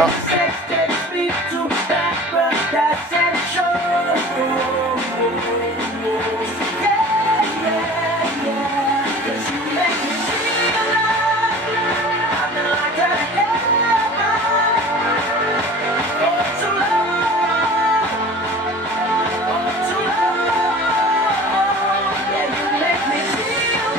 out.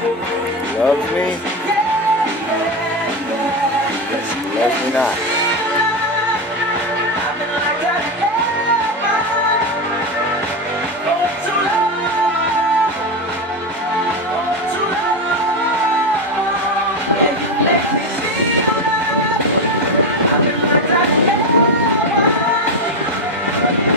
Loves me? Loves me not.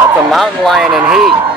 That's a mountain lion in heat.